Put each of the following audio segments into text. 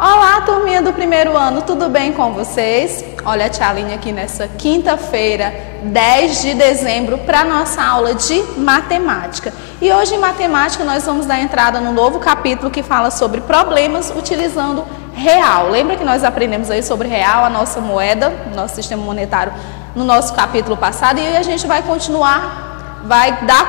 Olá, turminha do primeiro ano, tudo bem com vocês? Olha a tia Aline aqui nessa quinta-feira, 10 de dezembro, para nossa aula de matemática. E hoje em matemática nós vamos dar entrada no novo capítulo que fala sobre problemas utilizando real. Lembra que nós aprendemos aí sobre real, a nossa moeda, nosso sistema monetário, no nosso capítulo passado, e a gente vai continuar, vai dar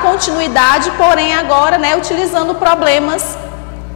continuidade, porém agora, né, utilizando problemas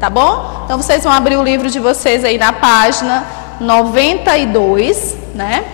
tá bom? Então vocês vão abrir o livro de vocês aí na página 92, né?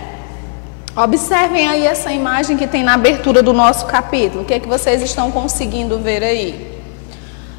Observem aí essa imagem que tem na abertura do nosso capítulo. O que é que vocês estão conseguindo ver aí?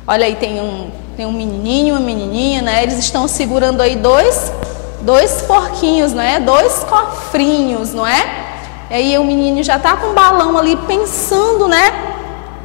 Olha aí, tem um, tem um menininho, uma menininha, né? Eles estão segurando aí dois, dois porquinhos, né? Dois cofrinhos, não é? E aí o menino já tá com balão ali pensando, né?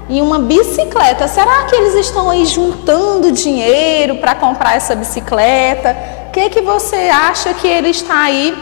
Em uma bicicleta. Será que eles estão aí juntando dinheiro para comprar essa bicicleta? O que, que você acha que ele está aí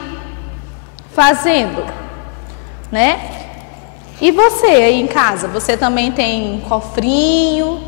fazendo? Né? E você aí em casa? Você também tem um cofrinho,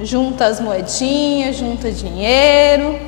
junta as moedinhas, junta dinheiro,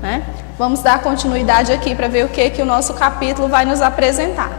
né? Vamos dar continuidade aqui para ver o que, que o nosso capítulo vai nos apresentar.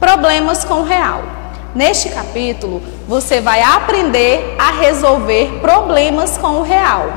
Problemas com o real. Neste capítulo, você vai aprender a resolver problemas com o real.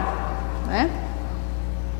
Né?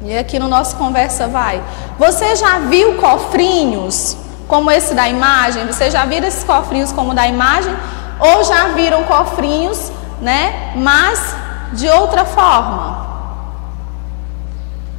E aqui no nosso conversa vai. Você já viu cofrinhos como esse da imagem? Você já viu esses cofrinhos como da imagem? Ou já viram cofrinhos, né? Mas de outra forma.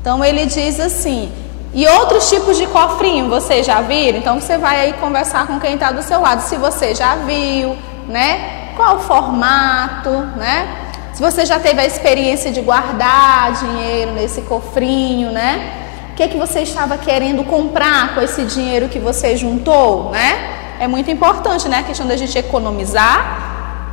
Então ele diz assim: e outros tipos de cofrinho você já viram? Então você vai aí conversar com quem está do seu lado. Se você já viu, né? Qual o formato, né? Se você já teve a experiência de guardar dinheiro nesse cofrinho, né? O que, que você estava querendo comprar com esse dinheiro que você juntou, né? É muito importante, né? A questão da gente economizar.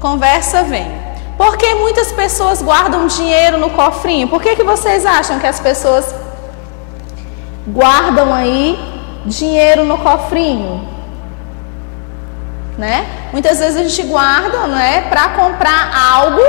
Conversa vem. Por que muitas pessoas guardam dinheiro no cofrinho? Por que, que vocês acham que as pessoas guardam aí dinheiro no cofrinho, né? Muitas vezes a gente guarda, né, para comprar algo,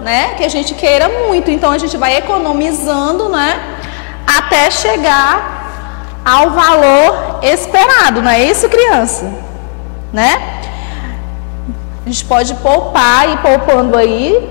né, que a gente queira muito. Então a gente vai economizando, né, até chegar ao valor esperado, não é isso, criança? Né? A gente pode poupar e poupando aí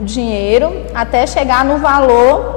dinheiro até chegar no valor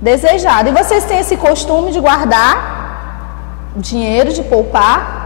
desejado. E vocês têm esse costume de guardar dinheiro, de poupar?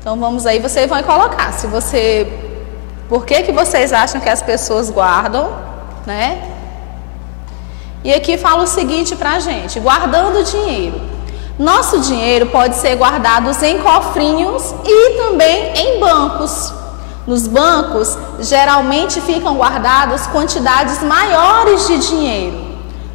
Então vamos aí, vocês vão colocar. Se você, por que que vocês acham que as pessoas guardam, né? E aqui fala o seguinte para a gente: guardando dinheiro. Nosso dinheiro pode ser guardado em cofrinhos e também em bancos. Nos bancos, geralmente ficam guardados quantidades maiores de dinheiro.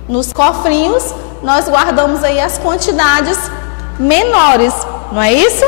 Nos cofrinhos, nós guardamos aí as quantidades menores, não é isso?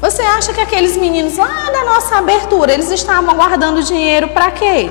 Você acha que aqueles meninos lá da nossa abertura, eles estavam guardando dinheiro para quê?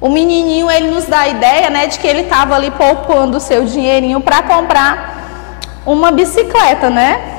O menininho, ele nos dá a ideia, né, de que ele estava ali poupando o seu dinheirinho para comprar uma bicicleta, né?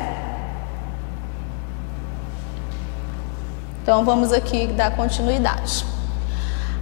Então vamos aqui dar continuidade.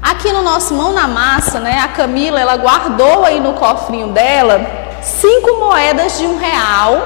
Aqui no nosso mão na massa, né, a Camila ela guardou aí no cofrinho dela cinco moedas de um real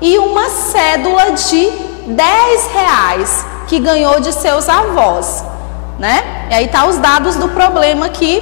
e uma cédula de dez reais que ganhou de seus avós, né? E aí tá os dados do problema que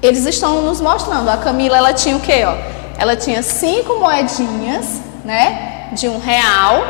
eles estão nos mostrando. A Camila ela tinha o quê, ó? Ela tinha cinco moedinhas, né, de um real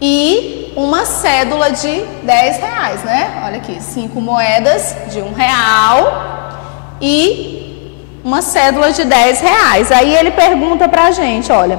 e uma cédula de 10 reais, né? Olha aqui, cinco moedas de um real e uma cédula de 10 reais. Aí ele pergunta para a gente, olha,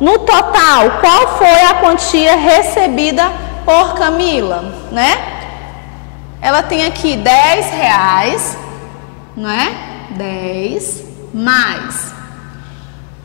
no total, qual foi a quantia recebida por Camila, né? Ela tem aqui 10 reais, não é? 10 mais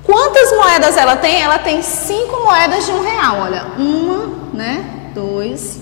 Quantas moedas ela tem? Ela tem cinco moedas de um real. Olha, uma, né? Dois,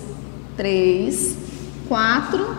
três, quatro,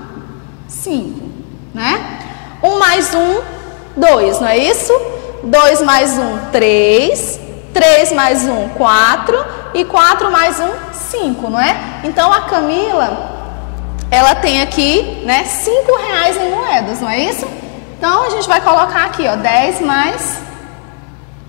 cinco, né? Um mais um, dois, não é isso? Dois mais um, três. Três mais um, quatro. E quatro mais um, cinco, não é? Então a Camila, ela tem aqui, né, 5 reais em moedas, não é isso? Então, a gente vai colocar aqui, ó, 10 mais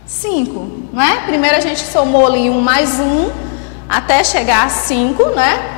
5, não é? Primeiro a gente somou ali 1 mais 1, até chegar a 5, né?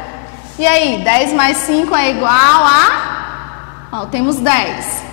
E aí, 10 mais 5 é igual a... Ó, temos 10.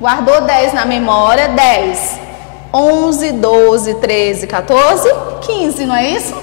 Guardou 10 na memória, 10. 11, 12, 13, 14, 15, não é isso?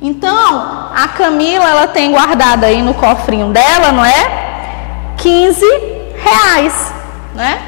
Então, a Camila, ela tem guardado aí no cofrinho dela, não é? 15 reais, né?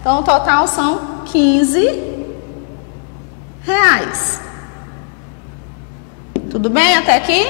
Então, o total são 15 reais. Tudo bem até aqui?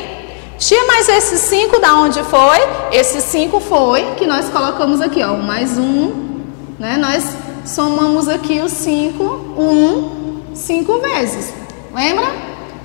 Tia, mas esses 5 da onde foi? Esses 5 foi que nós colocamos aqui, ó, mais um, né? Nós somamos aqui os 5, 1, 5 vezes. Lembra?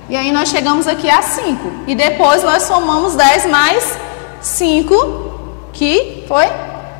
E aí nós chegamos aqui a 5. E depois nós somamos 10 mais 5, que foi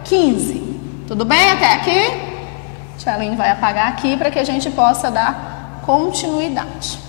15. Tudo bem até aqui? Tia Aline vai apagar aqui para que a gente possa dar continuidade.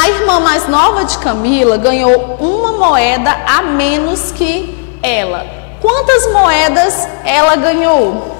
A irmã mais nova de Camila ganhou uma moeda a menos que ela. Quantas moedas ela ganhou?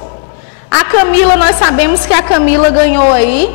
A Camila, nós sabemos que a Camila ganhou aí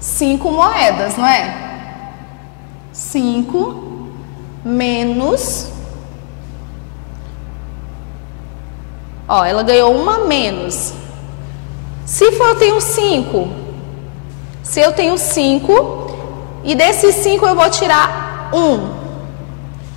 cinco moedas, não é? Cinco menos. Ó, ela ganhou uma menos. Se for eu tenho cinco, se eu tenho cinco, e desses cinco eu vou tirar um.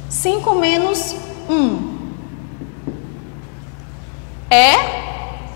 Cinco menos um é,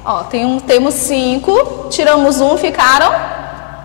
ó, tem um, temos cinco, tiramos um, ficaram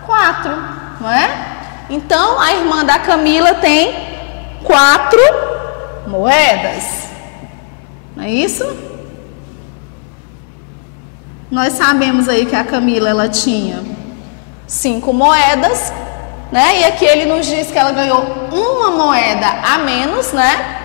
quatro, não é? Então, a irmã da Camila tem quatro moedas. Não é isso? Nós sabemos aí que a Camila ela tinha cinco moedas, né? E aqui ele nos diz que ela ganhou uma moeda a menos, né?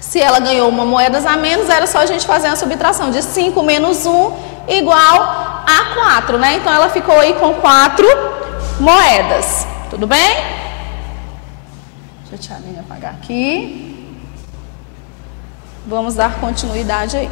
Se ela ganhou uma moeda a menos, era só a gente fazer a subtração de 5 menos 1 igual a 4, né? Então ela ficou aí com 4 moedas. Tudo bem? Deixa eu apagar aqui. Vamos dar continuidade aí.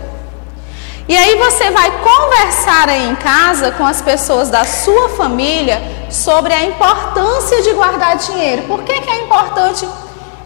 E aí você vai conversar aí em casa com as pessoas da sua família sobre a importância de guardar dinheiro. Por que, que é importante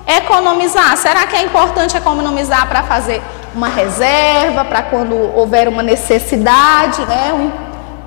Economizar. Será que é importante economizar para fazer uma reserva, para quando houver uma necessidade, né? Um,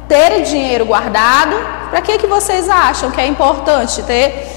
ter dinheiro guardado? Para que, que vocês acham que é importante ter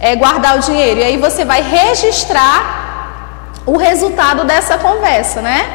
é, guardar o dinheiro? E aí você vai registrar o resultado dessa conversa, né?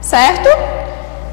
Certo?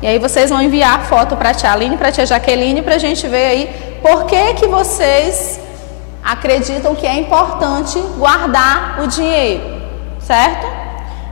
E aí vocês vão enviar foto para a tia Aline, para a tia Jaqueline, para a gente ver aí por que, que vocês acreditam que é importante guardar o dinheiro, certo?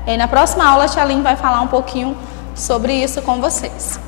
E aí na próxima aula a Tia Aline vai falar um pouquinho sobre isso com vocês.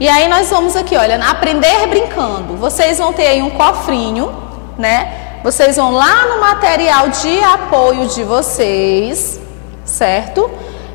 E aí nós vamos aqui, olha, aprender brincando. Vocês vão ter aí um cofrinho, né? Vocês vão lá no material de apoio de vocês, certo?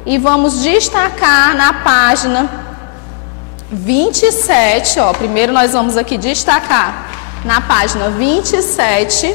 E vamos destacar na página 27, ó. Primeiro nós vamos aqui destacar na página 27,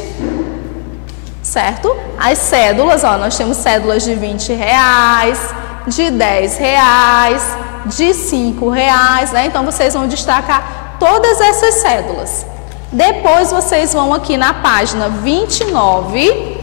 certo? As cédulas, ó, nós temos cédulas de 20 reais, de 10 reais, de 5 reais, né? Então vocês vão destacar todas essas cédulas. Depois vocês vão aqui na página 29,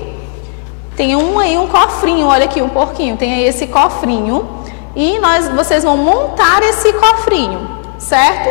tem um aí um cofrinho, olha aqui um porquinho, tem aí esse cofrinho e nós vocês vão montar esse cofrinho, certo?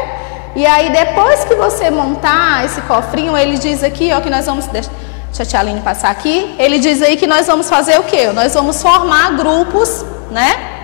E aí, depois que você montar esse cofrinho, ele diz aqui, ó, que nós vamos. Deixa, deixa a tia Aline passar aqui. Ele diz aí que nós vamos fazer o quê? Nós vamos formar grupos, né?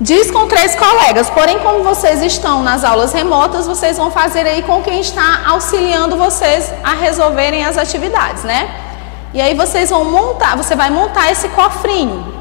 Diz com três colegas, porém, como vocês estão nas aulas remotas, vocês vão fazer aí com quem está auxiliando vocês a resolverem as atividades, né? E aí vocês vão montar, você vai montar esse cofrinho,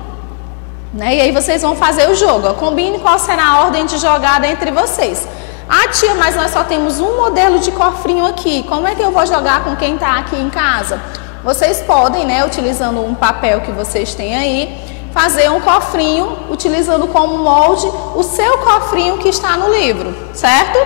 né? E aí vocês vão fazer o jogo. Combine qual será a ordem de jogada entre vocês. Ah, tia, mas nós só temos um modelo de cofrinho aqui. Como é que eu vou jogar com quem está aqui em casa? Vocês podem, né, utilizando um papel que vocês têm aí, fazer um cofrinho, utilizando como molde o seu cofrinho que está no livro, certo?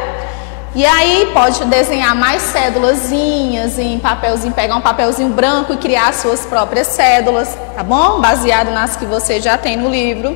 E aí pode desenhar mais cédulazinhas em papelzinho, pegar um papelzinho branco e criar suas próprias cédulas, tá bom? Baseado nas que você já tem no livro.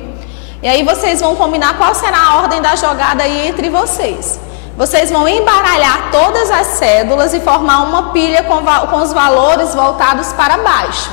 E aí vocês vão combinar qual será a ordem da jogada aí entre vocês. Vocês vão embaralhar todas as cédulas e formar uma pilha com, com os valores voltados para baixo.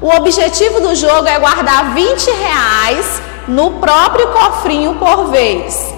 O objetivo do jogo é guardar 20 reais no próprio cofrinho por vez.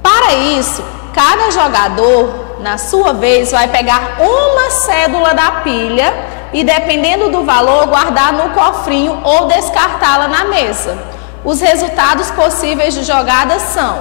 Para isso, cada jogador, na sua vez, vai pegar uma cédula da pilha e, dependendo do valor, guardar no cofrinho ou descartá-la na mesa. Os resultados possíveis de jogadas são: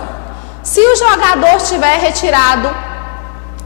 se o jogador tiver retirado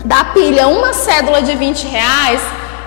da pilha uma cédula de 20 reais,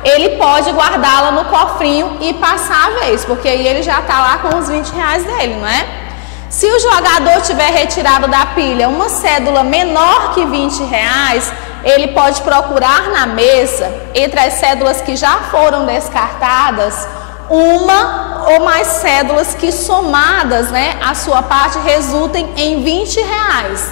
ele pode guardá-la no cofrinho e passar a vez, porque aí ele já está lá com os 20 reais dele, não é? Se o jogador tiver retirado da pilha uma cédula menor que 20 reais, ele pode procurar na mesa, entre as cédulas que já foram descartadas, uma ou mais cédulas que somadas, né, a sua parte resultem em 20 reais.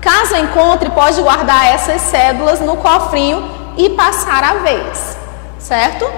Caso encontre, pode guardar essas cédulas no cofrinho e passar a vez, certo?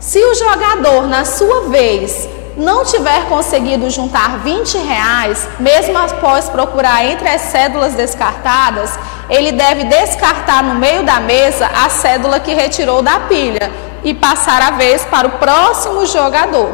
Se o jogador, na sua vez, não tiver conseguido juntar 20 reais, mesmo após procurar entre as cédulas descartadas, ele deve descartar no meio da mesa a cédula que retirou da pilha e passar a vez para o próximo jogador.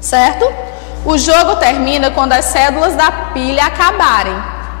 Certo? O jogo termina quando as cédulas da pilha acabarem.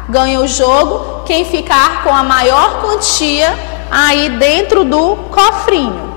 Ganha o jogo quem ficar com a maior quantia aí dentro do cofrinho.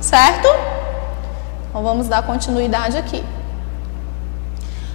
Certo? Então vamos dar continuidade aqui.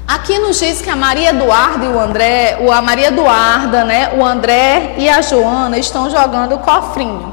Aqui nos diz que a Maria Eduarda e o André, o a Maria Eduarda, né, o André e a Joana estão jogando cofrinho.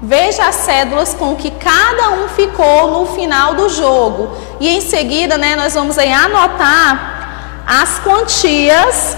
Veja as cédulas com que cada um ficou no final do jogo. E em seguida, né, nós vamos aí anotar as quantias,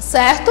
certo?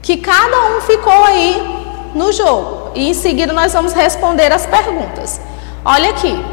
Que cada um ficou aí no jogo. E em seguida nós vamos responder as perguntas. Olha aqui.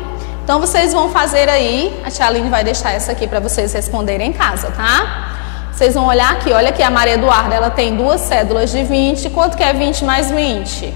Então vocês vão fazer aí, a tia Aline vai deixar essa aqui para vocês responderem em casa, tá? Vocês vão olhar aqui, olha aqui a Maria Eduarda, ela tem duas cédulas de 20. Quanto que é 20 mais 20?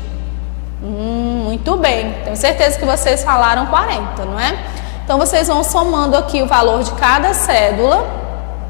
Hum, muito bem. Tenho certeza que vocês falaram 40, não é? Então vocês vão somando aqui o valor de cada cédula,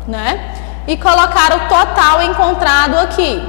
né? E colocar o total encontrado aqui.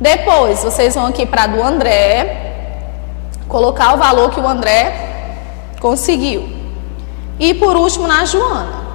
Depois, vocês vão aqui para a do André, colocar o valor que o André conseguiu. E por último na Joana.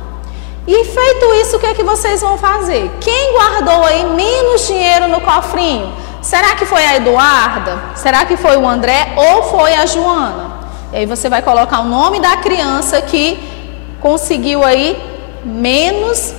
E feito isso, o que é que vocês vão fazer? Quem guardou aí menos dinheiro no cofrinho? Será que foi a Eduarda? Será que foi o André ou foi a Joana? E aí você vai colocar o nome da criança que conseguiu aí menos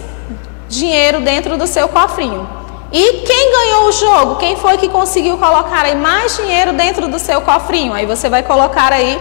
dinheiro dentro do seu cofrinho. E quem ganhou o jogo? Quem foi que conseguiu colocar aí mais dinheiro dentro do seu cofrinho? Aí você vai colocar aí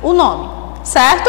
o nome, certo?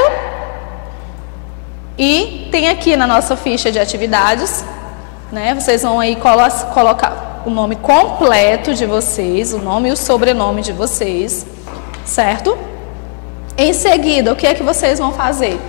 E tem aqui na nossa ficha de atividades, né? Vocês vão aí colo colocar o nome completo de vocês, o nome e o sobrenome de vocês, certo? Em seguida, o que é que vocês vão fazer?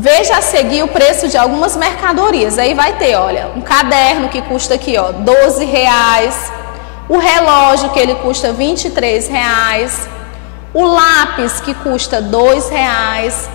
Veja a seguir o preço de algumas mercadorias. Aí vai ter, olha, um caderno que custa aqui, ó, 12 reais. O relógio que ele custa 23 reais. O lápis que custa 2 reais.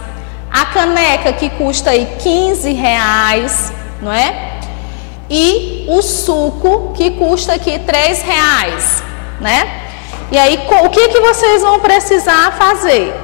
A caneca que custa aí 15 reais, não é? E o suco que custa aqui 3 reais, né? E aí, o que, que vocês vão precisar fazer?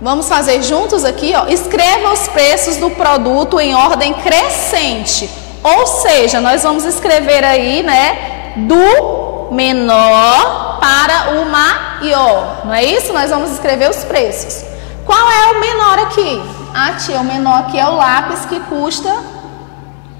Vamos fazer juntos aqui, ó. Escreva os preços do produto em ordem crescente. Ou seja, nós vamos escrever aí, né, do menor para o maior. Não é isso? Nós vamos escrever os preços. Qual é o menor aqui? Ah, tia, o menor aqui é o lápis que custa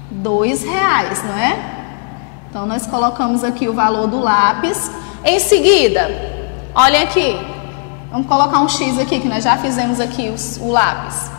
dois reais, não é? Então, nós colocamos aqui o valor do lápis. Em seguida, olhem aqui, Vamos colocar um X aqui, que nós já fizemos aqui o, o lápis.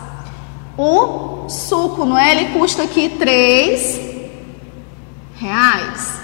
O suco, não é? Ele custa aqui 3 reais.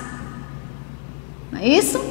Não é isso?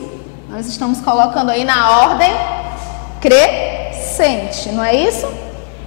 Nós estamos colocando aí na ordem crescente, não é isso?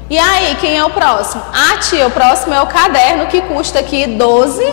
E aí, quem é o próximo? Ah, tia, o próximo é o caderno que custa aqui 12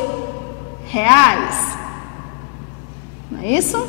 reais. é isso?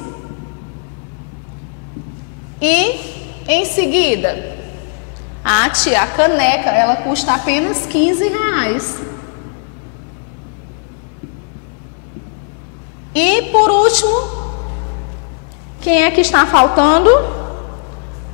E em seguida, a tia, a caneca, ela custa apenas 15 reais. E por último, quem é que está faltando?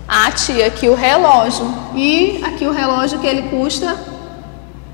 A tia, aqui o relógio. E aqui o relógio que ele custa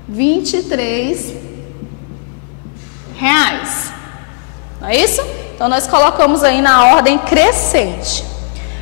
23 reais. Não é isso? Então nós colocamos aí na ordem crescente.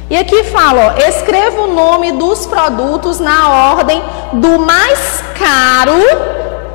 E aqui fala, ó, escreva o nome dos produtos na ordem do mais caro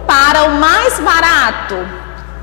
para o mais barato.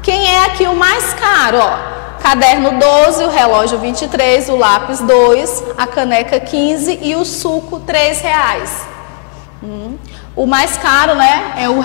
Quem é aqui o mais caro? Ó? Caderno 12, o relógio 23, o lápis 2, a caneca 15 e o suco 3 reais. Hum. O mais caro, né, é o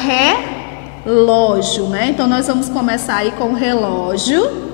relógio, né? Então nós vamos começar aí com o relógio.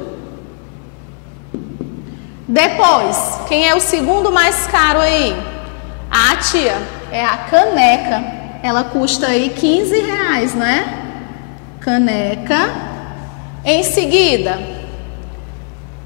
Depois, quem é o segundo mais caro aí? A tia, é a caneca. Ela custa aí 15 reais, né? Caneca. Em seguida,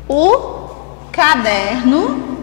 o caderno.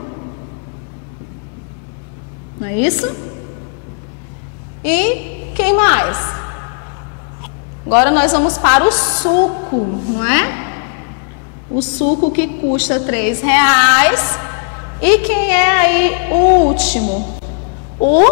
Não é isso? E quem mais? Agora nós vamos para o suco, não é? O suco que custa três reais. E quem é aí o último? O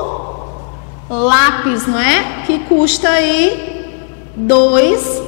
lápis, não é? Que custa aí dois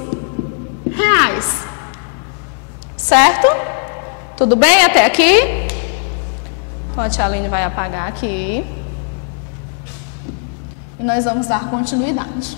reais. Certo? Tudo bem até aqui? Então a tia Aline vai apagar aqui. E nós vamos dar continuidade.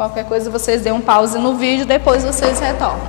Qualquer coisa vocês dêem um pause no vídeo, depois vocês retornam.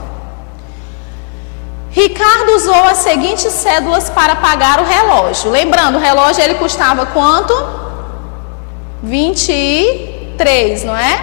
Ricardo usou as seguintes cédulas para pagar o relógio. Lembrando, o relógio ele custava quanto? 23, não é?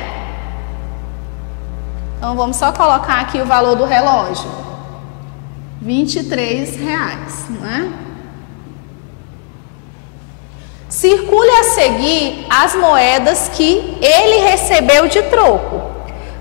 Então vamos só colocar aqui o valor do relógio. 23 reais, não é? Circule a seguir as moedas que ele recebeu de troco.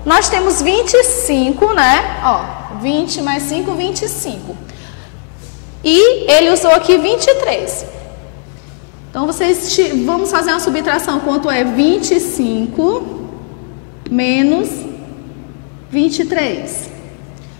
Nós temos 25, né? Ó, 20 mais 5, 25. E ele usou aqui 23. Então, vocês vamos fazer uma subtração. Quanto é 25 menos 23?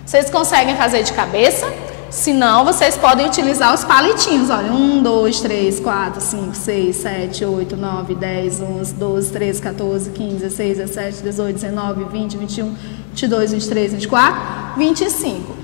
Vocês conseguem fazer de cabeça? Se não, vocês podem utilizar os palitinhos. Olha, 1, 2, 3, 4, 5, 6, 7, 8, 9, 10, 11, 12, 13, 14, 15, 16, 17, 18, 19, 20, 21, 22, 23, 24, 25.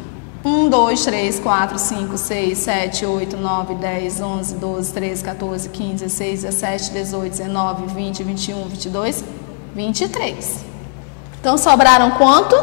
1, 2, 3, 4, 5, 6, 7, 8, 9, 10, 11, 12, 13, 14, 15, 16, 17, 18, 19, 20, 21, 22, 23. Então sobraram quanto?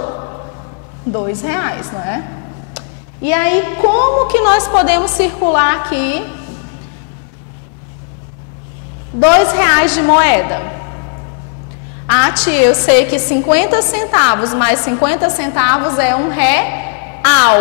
Dois reais, não é? E aí, como que nós podemos circular aqui dois reais de moeda? Ah, tia, eu sei que 50 centavos mais 50 centavos é um real.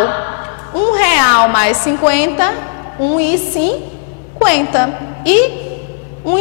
Um real mais 50, um e cinquenta. E um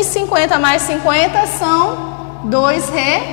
mais 50 são dois reais.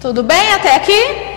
Tudo bem até aqui?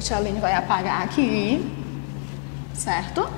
A tia Aline vai apagar aqui, certo?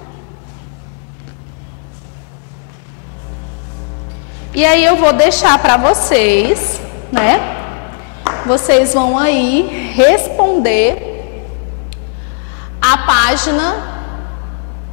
E aí eu vou deixar para vocês, né? Vocês vão aí responder a página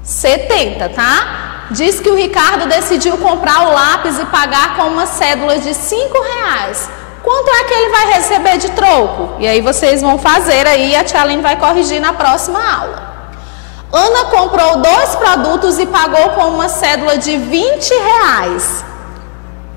70, tá? Diz que o Ricardo decidiu comprar o lápis e pagar com uma cédula de 5 reais. Quanto é que ele vai receber de troco? E aí vocês vão fazer aí, a tia Aline vai corrigir na próxima aula. Ana comprou dois produtos e pagou com uma cédula de 20 reais.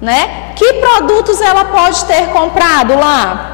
Né? Que produtos ela pode ter comprado lá?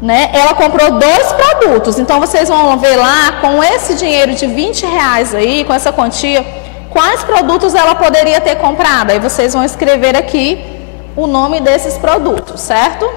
Né? Ela comprou dois produtos, então vocês vão ver lá com esse dinheiro de 20 reais aí, com essa quantia, quais produtos ela poderia ter comprado. Aí vocês vão escrever aqui o nome desses produtos, certo?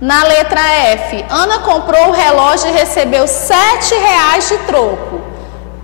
Na letra F, Ana comprou o relógio e recebeu R$ reais de troco.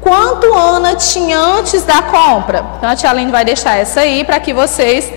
Quanto Ana tinha antes da compra? Então a tia Aline vai deixar essa aí para que vocês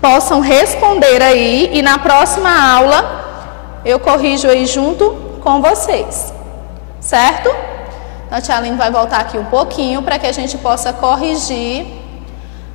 possam responder aí e na próxima aula eu corrijo aí junto com vocês. Certo? Então a tia Aline vai voltar aqui um pouquinho para que a gente possa corrigir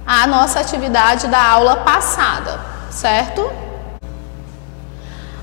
a nossa atividade da aula passada, certo?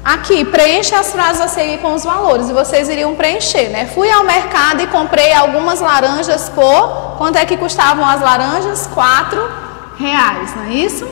Aqui, preencha as frases a seguir com os valores e vocês iriam preencher, né? Fui ao mercado e comprei algumas laranjas por... Quanto é que custavam as laranjas? Quatro reais, não é isso?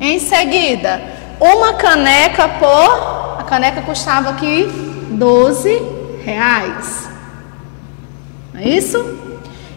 Em seguida, uma caneca por... A caneca custava aqui 12 reais. Não é isso?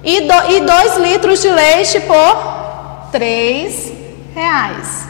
E, do, e dois litros de leite por 3 reais.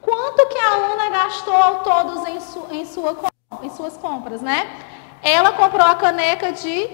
Quanto que a aluna gastou ao todos em, su, em, sua, em suas compras, né? Ela comprou a caneca de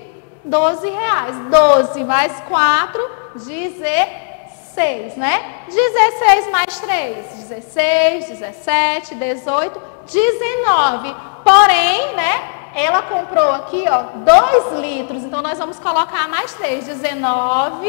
12 reais. 12 mais 4, 16, né? 16 mais 3, 16, 17, 18, 19. Porém, né? Ela comprou aqui, ó, 2 litros. Então, nós vamos colocar mais 3. 19,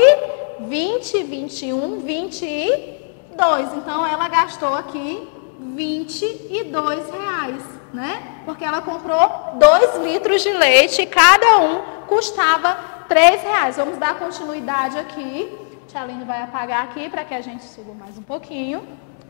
20, 21, 22. Então, ela gastou aqui 22 reais, né? Porque ela comprou 2 litros de leite e cada um custava 3 reais. Vamos dar continuidade aqui. Tia Aline vai apagar aqui para que a gente suba mais um pouquinho,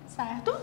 certo?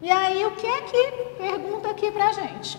E aí, o que é que pergunta aqui para a gente?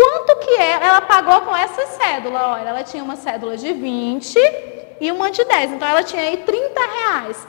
Quanto que ela pagou com essa cédula? Olha, ela tinha uma cédula de 20 e uma de 10. Então, ela tinha aí 30 reais.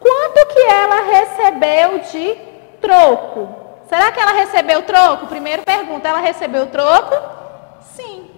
Quanto que ela recebeu de troco? Será que ela recebeu troco? Primeiro pergunta, ela recebeu troco? Sim,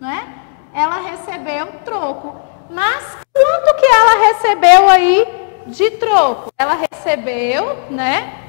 não é? Ela recebeu troco. Mas quanto que ela recebeu aí de troco? Ela recebeu, né?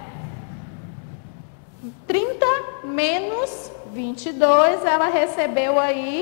30 menos 22, ela recebeu aí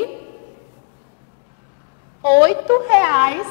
oito reais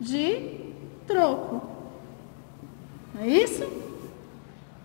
de troco. Não é isso?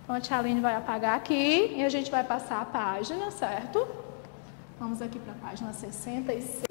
Então a tia Aline vai apagar aqui e a gente vai passar a página, certo? Vamos aqui para a página 66.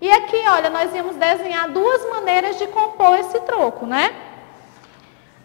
E aqui, olha, nós íamos desenhar duas maneiras de compor esse troco, né?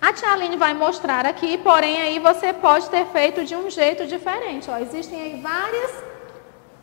A tia Aline vai mostrar aqui, porém aí você pode ter feito de um jeito diferente. Ó, existem aí várias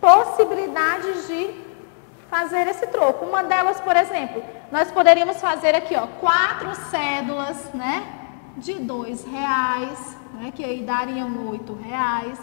possibilidades de fazer esse troco. Uma delas, por exemplo, nós poderíamos fazer aqui, ó, quatro cédulas, né, de dois reais, né, que aí dariam oito reais.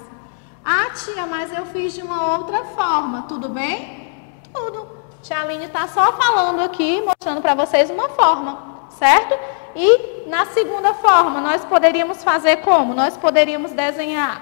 Ah, tia, mas eu fiz de uma outra forma, tudo bem? Tudo. Tia Aline está só falando aqui, mostrando para vocês uma forma, certo? E na segunda forma, nós poderíamos fazer como? Nós poderíamos desenhar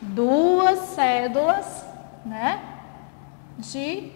duas cédulas, né, de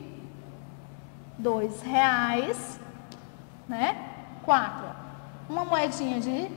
dois reais, né? Quatro. Uma moedinha de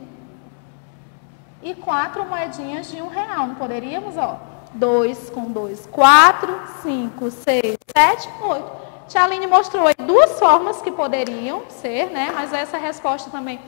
e quatro moedinhas de um real. Não poderíamos, ó? Dois com dois, quatro, cinco, seis, sete, oito. Tia Aline mostrou aí duas formas que poderiam ser, né? Mas essa resposta também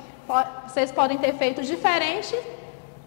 vocês podem ter feito diferente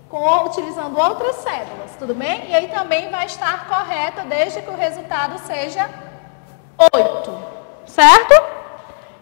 com, utilizando outras cédulas, tudo bem? E aí também vai estar correta desde que o resultado seja 8, certo?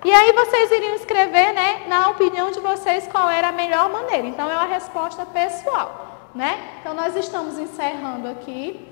E aí vocês iriam escrever, né, na opinião de vocês, qual era a melhor maneira. Então, é uma resposta pessoal, né? Então, nós estamos encerrando aqui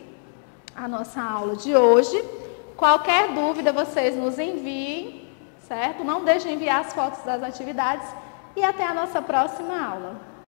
a nossa aula de hoje. Qualquer dúvida, vocês nos enviem, certo? Não deixem enviar as fotos das atividades e até a nossa próxima aula.